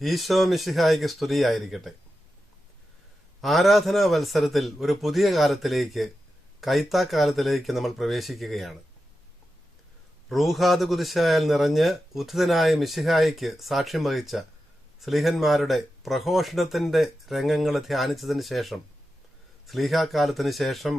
ഈശോ മിശിഹായിക്ക് സ്തുതിയായിരിക്കട്ടെ. ആരാധനാ വത്സരത്തിൽ ഒരു പുതിയ കാലത്തിലേക്ക് കൈത്താക്കാലത്തിലേക്ക് നമ്മൾ പ്രവേശിക്കുകയാണ്. റൂഹാദ് കുതിശായാൽ നിറഞ്ഞ് ഉദ്ധിതനായ മിശിഹായിക്ക് സാക്ഷ്യം വഹിച്ച സ്ലീഹന്മാരുടെ പ്രഘോഷണത്തിന്റെ രംഗങ്ങൾ ധ്യാനിച്ചതിന് ശേഷം സ്ലീഹാകാലത്തിന് ശേഷം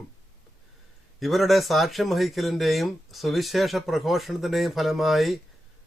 ഇവരുടെ സാക്ഷ്യം വഹിക്കലിന്റെയും സുവിശേഷ പ്രഘോഷണത്തിന്റെയും ഫലമായി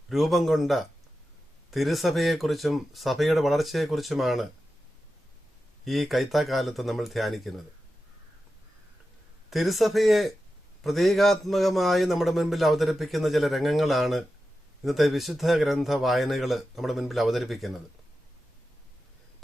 രൂപം കൊണ്ട തിരുസഭയെക്കുറിച്ചും സഭയുടെ വളർച്ചയെക്കുറിച്ചുമാണ് ഈ കൈത്താക്കാലത്ത് നമ്മൾ ധ്യാനിക്കുന്നത്. തിരുസഭയെ പ്രതീകാത്മകമായി നമ്മുടെ മുൻപിൽ അവതരിപ്പിക്കുന്ന ചില രംഗങ്ങളാണ് ഇന്നത്തെ വിശുദ്ധ ഗ്രന്ഥ വായനകൾ നമ്മുടെ മുൻപിൽ അവതരിപ്പിക്കുന്നത്.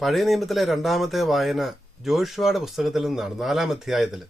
പഴയ നിയമത്തിലെ രണ്ടാമത്തെ വായന ജോഷുവയുടെ പുസ്തകത്തിൽ നിന്നാണ് നാലാം അധ്യായത്തിൽ.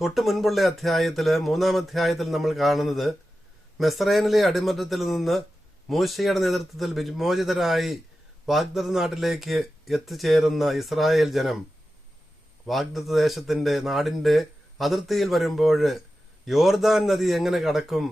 തൊട്ടു മുൻപുള്ള അധ്യായത്തിൽ മൂന്നാം അധ്യായത്തിൽ നമ്മൾ കാണുന്നത് മെസ്രൈനിലെ അടിമത്തത്തിൽ നിന്ന് മൂശയുടെ നേതൃത്വത്തിൽ വിമോചിതരായി വാഗ്ദത്ത നാട്ടിലേക്ക് എത്തിച്ചേരുന്ന ഇസ്രായേൽ ജനം വാഗ്ദത്ത ദേശത്തിന്റെ നാടിന്റെ അതിർത്തിയിൽ വരുമ്പോൾ യോർദാൻ നദി എങ്ങനെ കടക്കും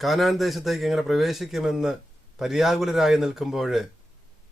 കാനാൻ ദേശത്തേക്ക് എങ്ങനെ പ്രവേശിക്കുമെന്ന് പര്യാകുലരായി നിൽക്കുമ്പോൾ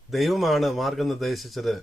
ദൈവമാണ് മാർഗം നിർദ്ദേശിച്ചത്.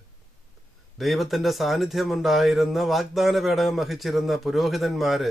ദൈവത്തിന്റെ സാന്നിധ്യമുണ്ടായിരുന്ന വാഗ്ദാന പേടകം വഹിച്ചിരുന്ന പുരോഹിതന്മാര്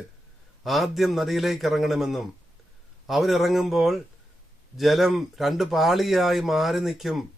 ആദ്യം നദിയിലേക്ക് ഇറങ്ങണമെന്നും അവരിറങ്ങുമ്പോൾ ജലം രണ്ട് പാളിയായി മാറി നിൽക്കും.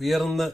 ഉയർന്ന്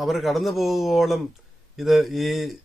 അവർ കടന്നു പോകുവോളം ഇത് ഈ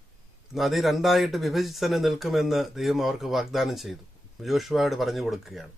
നദി രണ്ടായിട്ട് വിഭജിച്ച് തന്നെ നിൽക്കുമെന്ന് ദൈവം അവർക്ക് വാഗ്ദാനം ചെയ്തു. ജോഷുവായോട് പറഞ്ഞു കൊടുക്കുകയാണ്.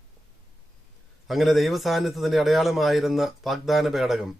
അങ്ങനെ ദൈവസാന്നിധ്യത്തിന്റെ അടയാളമായിരുന്ന വാഗ്ദാന പേടകം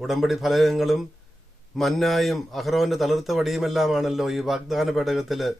ഉടമ്പടി ഫലകങ്ങളും മന്നായും അഹ്റോന്റെ തളിർത്ത വടിയുമെല്ലാമാണല്ലോ ഈ വാഗ്ദാന പേടകത്തിൽ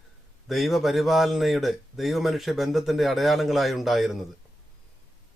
ദൈവപരിപാലനയുടെ ദൈവമനുഷ്യ ബന്ധത്തിന്റെ അടയാളങ്ങളായി ഉണ്ടായിരുന്നത്.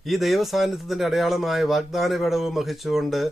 ഈ ദൈവസാന്നിധ്യത്തിന്റെ അടയാളമായ വാഗ്ദാന പേടകവും വഹിച്ചുകൊണ്ട്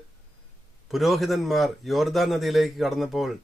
പുരോഹിതന്മാർ യോർദാൻ നദിയിലേക്ക് കടന്നപ്പോൾ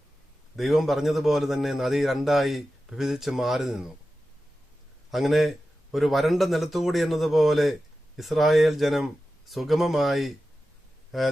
ദൈവം പറഞ്ഞതുപോലെ തന്നെ നദി രണ്ടായി വിഭജിച്ച് മാറി നിന്നു. അങ്ങനെ ഒരു വരണ്ട നിലത്തുകൂടി എന്നതുപോലെ ഇസ്രായേൽ ജനം സുഗമമായി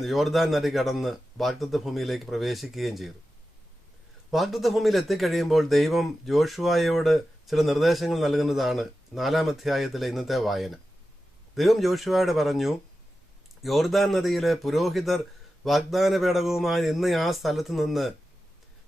യോർദാൻ നദി കടന്ന് വാഗ്ദത്ത ഭൂമിയിലേക്ക് പ്രവേശിക്കുകയും ചെയ്തു. വാഗ്ദത്ത ഭൂമിയിൽ എത്തിക്കഴിയുമ്പോൾ ദൈവം ജോഷുവായോട് ചില നിർദ്ദേശങ്ങൾ നൽകുന്നതാണ് നാലാം അധ്യായത്തിലെ ഇന്നത്തെ വായന. ദൈവം ജോഷുവായോട് പറഞ്ഞു യോർദാൻ നദിയിലെ പുരോഹിതർ വാഗ്ദാന പേടകവുമായി ഇന്ന് ആ സ്ഥലത്ത് നിന്ന്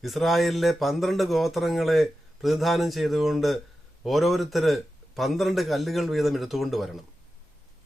ഇസ്രായേലിലെ പന്ത്രണ്ട് ഗോത്രങ്ങളെ പ്രതിദാനം ചെയ്തുകൊണ്ട് ഓരോരുത്തര് പന്ത്രണ്ട് കല്ലുകൾ വീതം എടുത്തുകൊണ്ട് വരണം.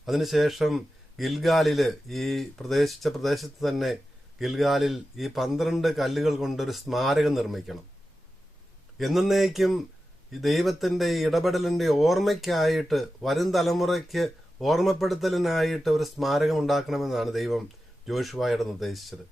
അതിനുശേഷം ഗിൽഗാലിൽ ഈ പ്രദേശിച്ച പ്രദേശത്ത് തന്നെ ഗിൽഗാലിൽ ഈ പന്ത്രണ്ട് കല്ലുകൾ കൊണ്ടൊരു സ്മാരകം നിർമ്മിക്കണം. എന്നേക്കും ദൈവത്തിന്റെ ഇടപെടലിന്റെ ഓർമ്മയ്ക്കായിട്ട് വരും തലമുറയ്ക്ക് ഓർമ്മപ്പെടുത്തലിനായിട്ട് ഒരു സ്മാരകം ഉണ്ടാക്കണമെന്നാണ് ദൈവം ജോഷുവായുടെ നിർദ്ദേശിച്ചത്.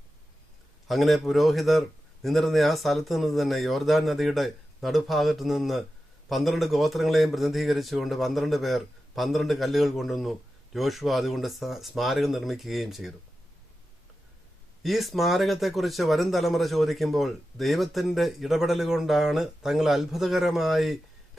അങ്ങനെ പുരോഹിതർ നിന്നിരുന്ന ആ സ്ഥലത്ത് നിന്ന് തന്നെ യോർദാൻ നദിയുടെ നടുഭാഗത്ത് നിന്ന് പന്ത്രണ്ട് ഗോത്രങ്ങളെയും പ്രതിനിധീകരിച്ചുകൊണ്ട് പന്ത്രണ്ട് പേർ പന്ത്രണ്ട് കല്ലുകൾ കൊണ്ടുവന്നു ജോഷുവ അതുകൊണ്ട് സ്മാരകം നിർമ്മിക്കുകയും ചെയ്തു. ഈ സ്മാരകത്തെക്കുറിച്ച് വരും തലമുറ ചോദിക്കുമ്പോൾ ദൈവത്തിന്റെ ഇടപെടൽ കൊണ്ടാണ് തങ്ങൾ അത്ഭുതകരമായി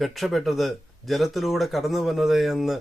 രക്ഷപ്പെട്ടത് ജലത്തിലൂടെ കടന്നു വന്നത് എന്ന്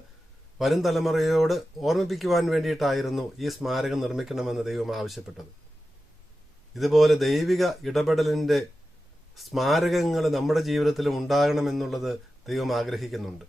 വരും തലമുറയോട് ഓർമ്മിപ്പിക്കുവാൻ വേണ്ടിയിട്ടായിരുന്നു ഈ സ്മാരകം നിർമ്മിക്കണമെന്ന് ദൈവം ആവശ്യപ്പെട്ടത്. ഇതുപോലെ ദൈവിക ഇടപെടലിന്റെ സ്മാരകങ്ങൾ നമ്മുടെ ജീവിതത്തിലും ഉണ്ടാകണമെന്നുള്ളത് ദൈവം ആഗ്രഹിക്കുന്നുണ്ട്.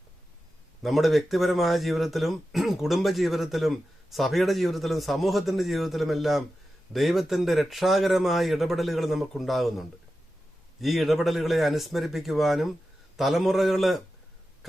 നമ്മുടെ വ്യക്തിപരമായ ജീവിതത്തിലും കുടുംബ ജീവിതത്തിലും സഭയുടെ ജീവിതത്തിലും സമൂഹത്തിന്റെ ജീവിതത്തിലുമെല്ലാം ദൈവത്തിന്റെ രക്ഷാകരമായ ഇടപെടലുകൾ നമുക്കുണ്ടാകുന്നുണ്ട്. ഈ ഇടപെടലുകളെ അനുസ്മരിപ്പിക്കുവാനും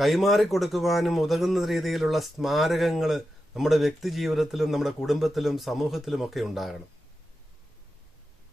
തലമുറകൾ കൈമാറിക്കൊടുക്കുവാനും ഉതകുന്ന രീതിയിലുള്ള സ്മാരകങ്ങൾ നമ്മുടെ വ്യക്തി ജീവിതത്തിലും നമ്മുടെ കുടുംബത്തിലും സമൂഹത്തിലും ഒക്കെ ഉണ്ടാകണം.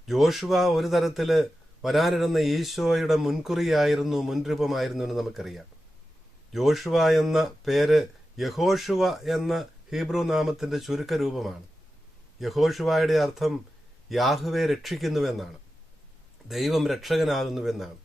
ജോഷുവ ഒരു തരത്തിൽ വരാനിരുന്ന ഈശോയുടെ മുൻകുറിയായിരുന്നു മുൻരൂപമായിരുന്നു എന്ന് നമുക്കറിയാം. ജോഷുവ എന്ന പേര് യഹോഷുവ എന്ന ഹീബ്രു നാമത്തിന്റെ ചുരുക്കരൂപമാണ്. യഹോഷുവായുടെ അർത്ഥം യാഹുവെ രക്ഷിക്കുന്നുവെന്നാണ്. ദൈവം രക്ഷകനാകുന്നുവെന്നാണ്.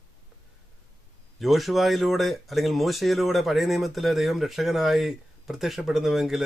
ജോഷുവായിലൂടെ അല്ലെങ്കിൽ മൂശയിലൂടെ പഴയ നിയമത്തിലെ ദൈവം രക്ഷകനായി പ്രത്യക്ഷപ്പെടുന്നുവെങ്കിൽ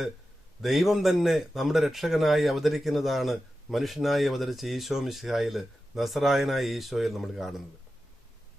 ദൈവം തന്നെ നമ്മുടെ രക്ഷകനായി അവതരിക്കുന്നതാണ് മനുഷ്യനായി അവതരിച്ച ഈശോ മിശിഹായിൽ നസറായനായ ഈശോയിൽ നമ്മൾ കാണുന്നത്.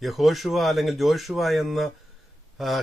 യഹോഷുവ അല്ലെങ്കിൽ ജോഷുവ എന്ന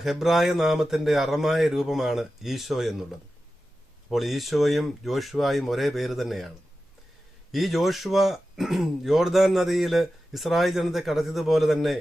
ഹെബ്രായ നാമത്തിന്റെ അറമായ രൂപമാണ് ഈശോ എന്നുള്ളത്. അപ്പോൾ ഈശോയും ജോഷുവായും ഒരേ പേര് തന്നെയാണ്. ഈ ജോഷുവ യോർദാൻ നദിയിൽ ഇസ്രായേൽ ജനത്തെ കടത്തിയതുപോലെ തന്നെ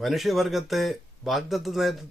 മനുഷ്യവർഗത്തെ വാഗ്ദത്ത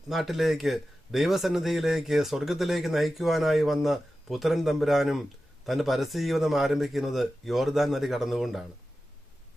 നാട്ടിലേക്ക് ദൈവസന്നിധിയിലേക്ക് സ്വർഗത്തിലേക്ക് നയിക്കുവാനായി വന്ന പുത്രൻ തമ്പുരാനും തന്റെ പരസ്യ ജീവിതം ആരംഭിക്കുന്നത് യോർദാൻ നദി കടന്നുകൊണ്ടാണ്.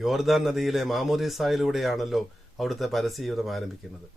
യോർദാൻ നദിയിലെ മാമോദീസായിലൂടെയാണല്ലോ അവിടുത്തെ പരസ്യ ജീവിതം ആരംഭിക്കുന്നത്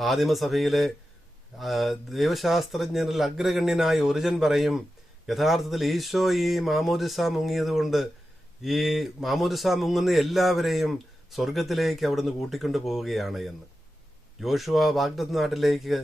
ആദിമസഭയിലെ ദൈവശാസ്ത്രജ്ഞരിൽ അഗ്രഗണ്യനായ ഒറിജൻ പറയും യഥാർത്ഥത്തിൽ ഈശോ ഈ മാമോദിസ മുങ്ങിയതുകൊണ്ട് ഈ മാമോദിസ മുങ്ങുന്ന എല്ലാവരെയും സ്വർഗത്തിലേക്ക് അവിടുന്ന് കൂട്ടിക്കൊണ്ടു പോവുകയാണ് എന്ന്. യോശുവ വാഗ്ദത്ത് നാട്ടിലേക്ക്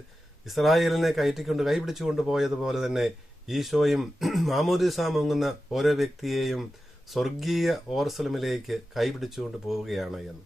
ഇസ്രായേലിനെ കയറ്റിക്കൊണ്ട് കൈപിടിച്ചുകൊണ്ട് പോയതുപോലെ തന്നെ ഈശോയും മാമോദിസ മുങ്ങുന്ന ഓരോ വ്യക്തിയെയും സ്വർഗീയ ഓർസലമിലേക്ക് കൈപിടിച്ചുകൊണ്ട് പോവുകയാണ് എന്ന്.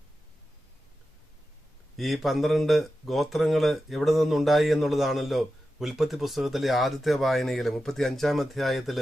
ഈ പന്ത്രണ്ട് ഗോത്രങ്ങൾ എവിടെ നിന്നുണ്ടായി എന്നുള്ളതാണല്ലോ ഉൽപ്പത്തി പുസ്തകത്തിലെ ആദ്യത്തെ വായനയിലെ മുപ്പത്തി അഞ്ചാം അധ്യായത്തിൽ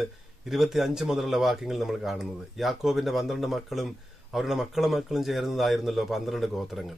ഇരുപത്തി അഞ്ച് മുതലുള്ള വാക്യങ്ങൾ നമ്മൾ കാണുന്നത്. യാക്കോബിന്റെ പന്ത്രണ്ട് മക്കളും അവരുടെ മക്കളും മക്കളും ചേരുന്നതായിരുന്നല്ലോ പന്ത്രണ്ട് ഗോത്രങ്ങൾ.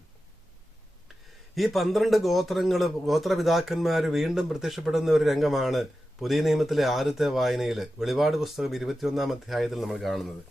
ഈ പന്ത്രണ്ട് ഗോത്രങ്ങൾ ഗോത്രപിതാക്കന്മാർ വീണ്ടും പ്രത്യക്ഷപ്പെടുന്ന ഒരു രംഗമാണ് പുതിയ നിയമത്തിലെ ആദ്യത്തെ വായനയിൽ വെളിപാട് പുസ്തകം ഇരുപത്തിയൊന്നാം അധ്യായത്തിൽ നമ്മൾ കാണുന്നത്.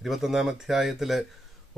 ഇരുപത്തൊന്നാം അധ്യായത്തിൽ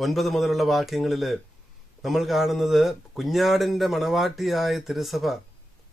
ഒൻപത് മുതലുള്ള വാക്യങ്ങളിൽ നമ്മൾ കാണുന്നത് കുഞ്ഞാടിന്റെ മണവാട്ടിയായ തിരുസഭ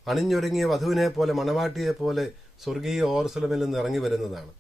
അണിഞ്ഞൊരുങ്ങിയ വധുവിനെ പോലെ മണവാട്ടിയെ പോലെ സ്വർഗീയ ഓർസുലമിൽ നിന്ന് ഇറങ്ങി വരുന്നതാണ്.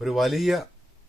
ഒരു വലിയ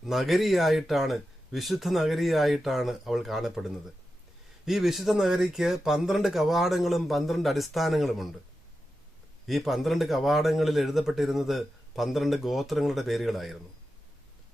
നഗരിയായിട്ടാണ് വിശുദ്ധ നഗരിയായിട്ടാണ് അവൾ കാണപ്പെടുന്നത്. ഈ വിശുദ്ധ നഗരിക്ക് പന്ത്രണ്ട് കവാടങ്ങളും പന്ത്രണ്ട് അടിസ്ഥാനങ്ങളുമുണ്ട്. ഈ പന്ത്രണ്ട് കവാടങ്ങളിൽ എഴുതപ്പെട്ടിരുന്നത് പന്ത്രണ്ട് ഗോത്രങ്ങളുടെ പേരുകളായിരുന്നു.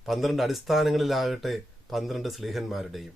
പന്ത്രണ്ട് അടിസ്ഥാനങ്ങളിലാകട്ടെ പന്ത്രണ്ട് സ്ലീഹന്മാരുടെയും.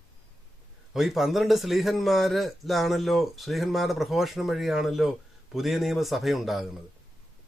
അപ്പോൾ ഈ പന്ത്രണ്ട് സ്ലീഹന്മാരിലാണല്ലോ സ്ലീഹന്മാരുടെ പ്രഘോഷണം വഴിയാണല്ലോ പുതിയ നിയമസഭയുണ്ടാകുന്നത്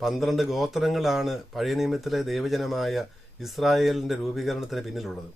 പന്ത്രണ്ട് ഗോത്രങ്ങളാണ് പഴയ നിയമത്തിലെ ദൈവജനമായ ഇസ്രായേലിന്റെ രൂപീകരണത്തിന് പിന്നിലുള്ളത്.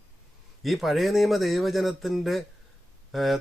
ഈ പഴയ നിയമ ദൈവജനത്തിന്റെ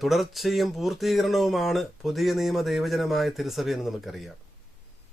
തുടർച്ചയും പൂർത്തീകരണവുമാണ് പുതിയ നിയമ ദൈവജനമായ തിരുസഭ എന്ന് നമുക്കറിയാം.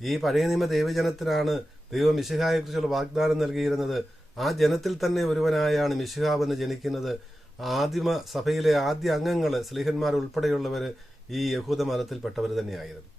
ഈ പഴയ നിയമ ദൈവജനത്തിനാണ് ദൈവം മിശിഹായെക്കുറിച്ചുള്ള വാഗ്ദാനം നൽകിയിരുന്നത്. ആ ജനത്തിൽ തന്നെ ഒരുവനായാണ് മിശിഹാവെന്ന് ജനിക്കുന്നത്. ആദിമ സഭയിലെ ആദ്യ അംഗങ്ങൾ സ്ലീഹന്മാർ ഉൾപ്പെടെയുള്ളവര് ഈ യഹൂദ മതത്തിൽപ്പെട്ടവർ തന്നെയായിരുന്നു.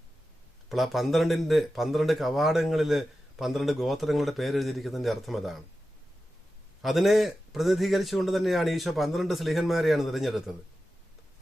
അപ്പോൾ ആ പന്ത്രണ്ടിന്റെ പന്ത്രണ്ട് കവാടങ്ങളിൽ പന്ത്രണ്ട് ഗോത്രങ്ങളുടെ പേരെഴുതിയിരിക്കുന്നതിന്റെ അർത്ഥം അതാണ്. അതിനെ പ്രതിനിധീകരിച്ചുകൊണ്ട് തന്നെയാണ് ഈശോ പന്ത്രണ്ട് സ്ലീഹന്മാരെയാണ് തിരഞ്ഞെടുത്തത്.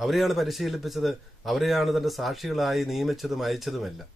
അവരെയാണ് പരിശീലിപ്പിച്ചത് അവരെയാണ് തന്റെ സാക്ഷികളായി നിയമിച്ചതും അയച്ചതുമെല്ലാം.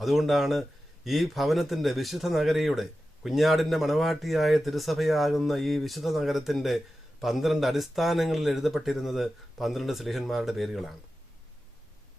അതുകൊണ്ടാണ് ഈ ഭവനത്തിന്റെ വിശുദ്ധ നഗരിയുടെ കുഞ്ഞാടിന്റെ മണവാട്ടിയായ തിരുസഭയാകുന്ന ഈ വിശുദ്ധ നഗരത്തിന്റെ പന്ത്രണ്ട് അടിസ്ഥാനങ്ങളിൽ എഴുതപ്പെട്ടിരുന്നത് പന്ത്രണ്ട് സ്ലിഹന്മാരുടെ പേരുകളാണ്.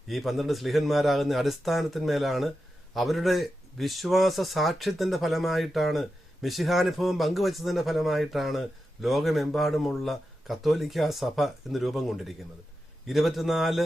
ഈ പന്ത്രണ്ട് സ്ലിഹന്മാരാകുന്ന അടിസ്ഥാനത്തിന്മേലാണ് അവരുടെ വിശ്വാസ സാക്ഷ്യത്തിന്റെ ഫലമായിട്ടാണ് മിശിഹാനുഭവം പങ്കുവച്ചതിന്റെ ഫലമായിട്ടാണ് ലോകമെമ്പാടുമുള്ള കത്തോലിക്ക സഭ ഇന്ന് രൂപം കൊണ്ടിരിക്കുന്നത്. ഇരുപത്തിനാല്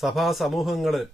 സഭാ സമൂഹങ്ങൾ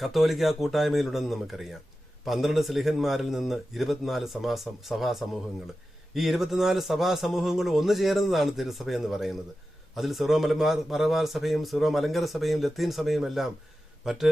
കത്തോലിക്ക കൂട്ടായ്മയിലുണ്ടെന്ന് നമുക്കറിയാം. പന്ത്രണ്ട് സ്ലിഹന്മാരിൽ നിന്ന് ഇരുപത്തിനാല് സമാ സഭാ സമൂഹങ്ങൾ ഈ ഇരുപത്തിനാല് സഭാ സമൂഹങ്ങൾ ഒന്നു ചേരുന്നതാണ് തിരുസഭ എന്ന് പറയുന്നത്. അതിൽ സിറോ മലബാർ മറവാർ സഭയും സിറോ മലങ്കര സഭയും ലത്തീൻ സഭയും എല്ലാം മറ്റ്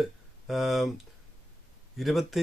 ഇരുപത്തി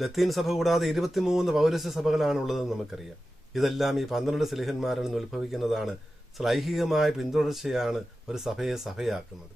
ലത്തീൻ സഭ കൂടാതെ ഇരുപത്തിമൂന്ന് പൗരസ്യ സഭകളാണുള്ളതെന്ന് നമുക്കറിയാം. ഇതെല്ലാം ഈ പന്ത്രണ്ട് സ്ലിഹന്മാരിൽ നിന്ന് ഉത്ഭവിക്കുന്നതാണ്. ശ്ലൈഹികമായ പിന്തുടർച്ചയാണ് ഒരു സഭയെ സഭയാക്കുന്നത്.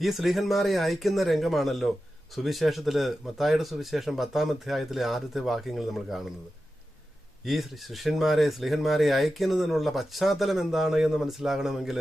ഈ സ്ലീഹന്മാരെ അയക്കുന്ന രംഗമാണല്ലോ സുവിശേഷത്തിൽ മത്തായുടെ സുവിശേഷം പത്താം അധ്യായത്തിലെ ആദ്യത്തെ വാക്യങ്ങൾ നമ്മൾ കാണുന്നത്. ഈ ശിഷ്യന്മാരെ സ്ലീഹന്മാരെ അയക്കുന്നതിനുള്ള പശ്ചാത്തലം എന്താണ് എന്ന് മനസ്സിലാകണമെങ്കിൽ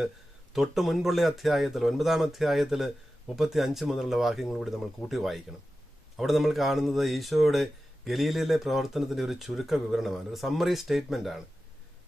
തൊട്ടു മുൻപുള്ള അധ്യായത്തിൽ ഒൻപതാം അധ്യായത്തിൽ മുപ്പത്തി അഞ്ച് മുതലുള്ള വാക്യങ്ങൾ കൂടി നമ്മൾ കൂട്ടി വായിക്കണം. അവിടെ നമ്മൾ കാണുന്നത് ഈശോയുടെ ഗലീലയിലെ പ്രവർത്തനത്തിന്റെ ഒരു ചുരുക്ക വിവരണമാണ്. ഒരു സമ്മറി സ്റ്റേറ്റ്മെന്റ് ആണ്.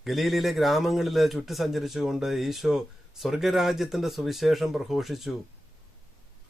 ഗലീലയിലെ ഗ്രാമങ്ങളിൽ ചുറ്റി സഞ്ചരിച്ചുകൊണ്ട് ഈശോ സ്വർഗരാജ്യത്തിന്റെ സുവിശേഷം പ്രഘോഷിച്ചു.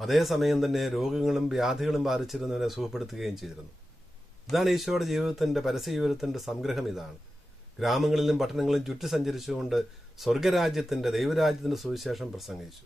അതേസമയം തന്നെ രോഗങ്ങളും വ്യാധികളും ബാധിച്ചിരുന്നവരെ സുഖപ്പെടുത്തുകയും ചെയ്തിരുന്നു. ഇതാണ് ഈശോയുടെ ജീവിതത്തിന്റെ പരസ്യ ജീവിതത്തിന്റെ സംഗ്രഹം ഇതാണ്. ഗ്രാമങ്ങളിലും പട്ടണങ്ങളിലും ചുറ്റി സഞ്ചരിച്ചുകൊണ്ട് സ്വർഗരാജ്യത്തിന്റെ ദൈവരാജ്യത്തിന്റെ സുവിശേഷം പ്രസംഗിച്ചു.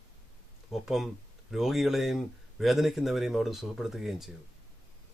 ഒപ്പം രോഗികളെയും വേദനിക്കുന്നവരെയും അവിടെ സുഖപ്പെടുത്തുകയും ചെയ്തു.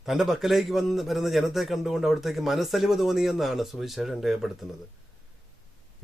തന്റെ പക്കലേക്ക് വന്ന് വരുന്ന ജനത്തെ കണ്ടുകൊണ്ട് അവിടത്തേക്ക് മനസ്സലിവ് തോന്നിയെന്നാണ് സുവിശേഷം രേഖപ്പെടുത്തുന്നത്.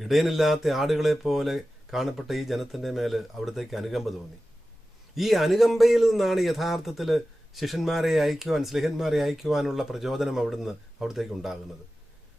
ഇടയനില്ലാത്ത ആടുകളെ പോലെ കാണപ്പെട്ട ഈ ജനത്തിന്റെ മേൽ അവിടത്തേക്ക് അനുകമ്പ തോന്നി. ഈ അനുകമ്പയിൽ നിന്നാണ് യഥാർത്ഥത്തിൽ ശിഷ്യന്മാരെ അയക്കുവാൻ സ്ലിഹന്മാരെ അയക്കുവാനുള്ള പ്രചോദനം അവിടുന്ന് അവിടത്തേക്ക് ഉണ്ടാകുന്നത്.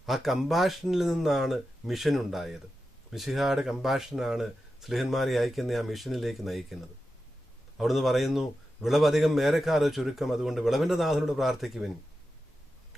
ആ കമ്പാഷനിൽ നിന്നാണ് മിഷൻ ഉണ്ടായത്. മിശിഹായുടെ കമ്പാഷനാണ് സ്ലിഹന്മാരെ അയക്കുന്ന ആ മിഷനിലേക്ക് നയിക്കുന്നത്. അവിടുന്ന് പറയുന്നു വിളവധികം മേരക്കാറ് ചുരുക്കം അതുകൊണ്ട് വിളവിന്റെ നാഥനോട് പ്രാർത്ഥിക്കുവിൻ.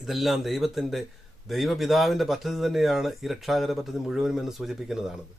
ഇതെല്ലാം ദൈവത്തിന്റെ ദൈവപിതാവിന്റെ പദ്ധതി തന്നെയാണ് ഈ രക്ഷാകര പദ്ധതി മുഴുവനും എന്ന് സൂചിപ്പിക്കുന്നതാണത്.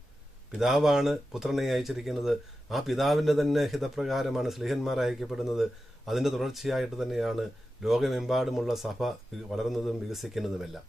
പിതാവാണ് പുത്രനെ അയച്ചിരിക്കുന്നത്. ആ പിതാവിന്റെ തന്നെ ഹിതപ്രകാരമാണ് സ്ലിഹന്മാർ അയക്കപ്പെടുന്നത്. അതിന്റെ തുടർച്ചയായിട്ട് തന്നെയാണ് ലോകമെമ്പാടുമുള്ള സഭ വളർന്നതും വികസിക്കുന്നതുമെല്ലാം.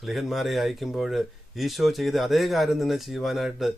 സ്ലിഹന്മാരെ അയക്കുമ്പോൾ ഈശോ ചെയ്ത് അതേ കാര്യം തന്നെ ചെയ്യുവാനായിട്ട്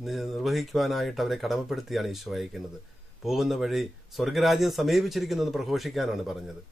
നിർവഹിക്കുവാനായിട്ട് അവരെ കടമപ്പെടുത്തിയാണ് ഈശോ അയക്കുന്നത്. പോകുന്ന വഴി സ്വർഗരാജ്യം സമീപിച്ചിരിക്കുന്നെന്ന് പ്രഘോഷിക്കാനാണ് പറഞ്ഞത്.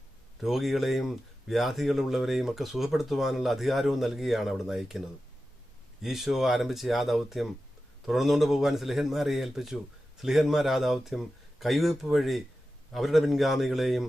രോഗികളെയും വ്യാധികളുള്ളവരെയും ഒക്കെ സുഖപ്പെടുത്തുവാനുള്ള അധികാരവും നൽകിയാണ് അവിടെ നയിക്കുന്നത്. ഈശോ ആരംഭിച്ച ആ ദൗത്യം തുടർന്നുകൊണ്ട് പോകുവാൻ സ്ലിഹന്മാരെ ഏൽപ്പിച്ചു. സ്ലിഹന്മാർ ആ ദൗത്യം കൈവയ്പ് വഴി അവരുടെ പിൻഗാമികളെയും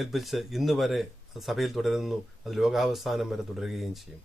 ഏൽപ്പിച്ച് ഇന്ന് വരെ സഭയിൽ തുടരുന്നു. അത് ലോകാവസാനം വരെ തുടരുകയും ചെയ്യും.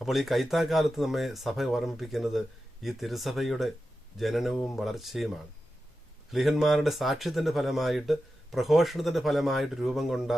അപ്പോൾ ഈ കൈത്താക്കാലത്ത് നമ്മെ സഭ ഓർമ്മിപ്പിക്കുന്നത് ഈ തിരുസഭയുടെ ജനനവും വളർച്ചയുമാണ്. സ്ലിഹന്മാരുടെ സാക്ഷ്യത്തിന്റെ ഫലമായിട്ട് പ്രഘോഷണത്തിന്റെ ഫലമായിട്ട് രൂപം കൊണ്ട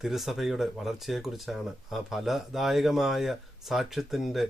തിരുസഭയുടെ വളർച്ചയെക്കുറിച്ചാണ് ആ ഫലദായകമായ സാക്ഷ്യത്തിന്റെ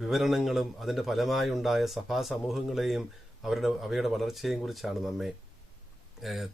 വിവരണങ്ങളും അതിന്റെ ഫലമായി ഉണ്ടായ സഭാ സമൂഹങ്ങളെയും അവരുടെ അവയുടെ വളർച്ചയെയും കുറിച്ചാണ് നമ്മെ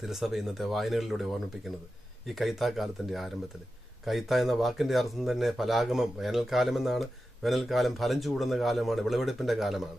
തിരുസഭ ഇന്നത്തെ വായനകളിലൂടെ ഓർമ്മിപ്പിക്കുന്നത്. ഈ കൈത്താക്കാലത്തിന്റെ ആരംഭത്തിൽ. കൈത്ത എന്ന വാക്കിന്റെ അർത്ഥം തന്നെ ഫലാഗമം വേനൽക്കാലം എന്നാണ് വേനൽക്കാലം ഫലം ചൂടുന്ന കാലമാണ് വിളവെടുപ്പിന്റെ കാലമാണ്.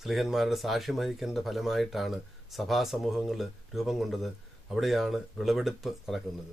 സ്ലിഹന്മാരുടെ സാക്ഷ്യം വഹിക്കേണ്ട ഫലമായിട്ടാണ് സഭാ സമൂഹങ്ങൾ രൂപം കൊണ്ടത് അവിടെയാണ് വിളവെടുപ്പ് നടക്കുന്നത്.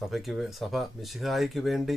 സഭയ്ക്ക് സഭ മിശിഹായിക്ക് വേണ്ടി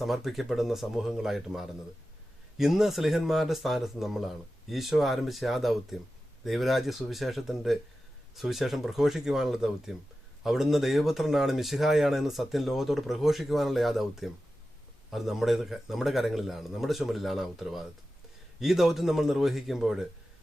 സമർപ്പിക്കപ്പെടുന്ന സമൂഹങ്ങളായിട്ട് മാറുന്നത്. ഇന്ന് സ്ലിഹന്മാരുടെ സ്ഥാനത്ത് നമ്മളാണ്. ഈശോ ആരംഭിച്ച ആ ദൗത്യം ദൈവരാജ്യ സുവിശേഷത്തിന്റെ സുവിശേഷം പ്രഘോഷിക്കുവാനുള്ള ദൗത്യം അവിടുന്ന് ദൈവപുത്രനാണ് മിശിഹായാണ് എന്ന് സത്യം ലോകത്തോട് പ്രഘോഷിക്കുവാനുള്ള ആ ദൗത്യം അത് നമ്മുടെ നമ്മുടെ കരങ്ങളിലാണ് നമ്മുടെ ചുമലിലാണ് ആ ഉത്തരവാദിത്വം. ഈ ദൗത്യം നമ്മൾ നിർവഹിക്കുമ്പോൾ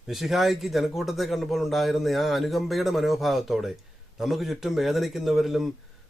മിശിഹായിക്ക് ജനക്കൂട്ടത്തെ കണ്ടപ്പോൾ ഉണ്ടായിരുന്ന ആ അനുകമ്പയുടെ മനോഭാവത്തോടെ നമുക്ക് ചുറ്റും വേദനിക്കുന്നവരിലും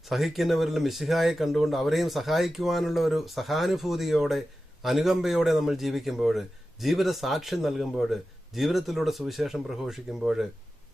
സഹിക്കുന്നവരിലും മിശിഹായെ കണ്ടുകൊണ്ട് അവരെയും സഹായിക്കുവാനുള്ള ഒരു സഹാനുഭൂതിയോടെ അനുകമ്പയോടെ നമ്മൾ ജീവിക്കുമ്പോൾ ജീവിത സാക്ഷ്യം നൽകുമ്പോൾ ജീവിതത്തിലൂടെ സുവിശേഷം പ്രഘോഷിക്കുമ്പോൾ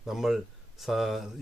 നമ്മൾ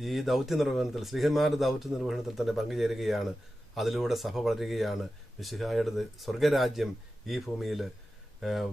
ഈ ദൗത്യ നിർവഹണത്തിൽ സ്ത്രീഹന്മാരുടെ ദൗത്യ നിർവഹണത്തിൽ തന്നെ പങ്കുചേരുകയാണ്. അതിലൂടെ സഭ വളരുകയാണ്. മിശിഹായുടെ സ്വർഗരാജ്യം ഈ ഭൂമിയിൽ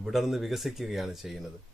വിടർന്ന് വികസിക്കുകയാണ് ചെയ്യുന്നത്.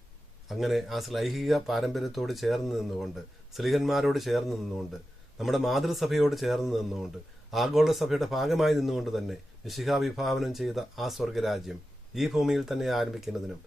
അങ്ങനെ ആ ശ്ലൈഹിക പാരമ്പര്യത്തോട് ചേർന്ന് നിന്നുകൊണ്ട് സ്ത്രീകന്മാരോട് ചേർന്ന് നിന്നുകൊണ്ട് നമ്മുടെ മാതൃസഭയോട് ചേർന്ന് നിന്നുകൊണ്ട് ആഗോള സഭയുടെ ഭാഗമായി നിന്നുകൊണ്ട് തന്നെ മിശിഹ വിഭാവനം ചെയ്ത ആ സ്വർഗരാജ്യം ഈ ഭൂമിയിൽ തന്നെ ആരംഭിക്കുന്നതിനും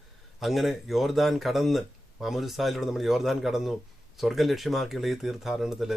അങ്ങനെ യോർദാൻ കടന്ന് മാമോദിസായിലൂടെ നമ്മൾ യോർദാൻ കടന്നു സ്വർഗം ലക്ഷ്യമാക്കിയുള്ള ഈ തീർത്ഥാടനത്തിൽ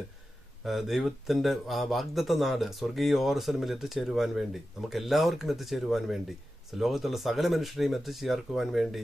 ദൈവത്തിന്റെ ആ വാഗ്ദത്ത നാട് സ്വർഗീയ ഓർസലമിൽ എത്തിച്ചേരുവാൻ വേണ്ടി നമുക്ക് എല്ലാവർക്കും എത്തിച്ചേരുവാൻ വേണ്ടി ലോകത്തുള്ള സകല മനുഷ്യരെയും എത്തിച്ചേർക്കുവാൻ വേണ്ടി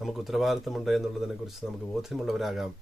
നമുക്ക് ഉത്തരവാദിത്തമുണ്ട് എന്നുള്ളതിനെ കുറിച്ച് നമുക്ക് ബോധ്യമുള്ളവരാകാം.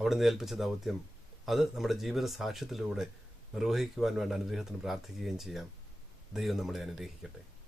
അവിടെ നിന്ന് ഏൽപ്പിച്ച ദൗത്യം അത് നമ്മുടെ ജീവിത സാക്ഷ്യത്തിലൂടെ നിർവഹിക്കുവാൻ വേണ്ട അനുഗ്രഹത്തിന് പ്രാർത്ഥിക്കുകയും ചെയ്യാം. ദൈവം നമ്മളെ അനുഗ്രഹിക്കട്ടെ.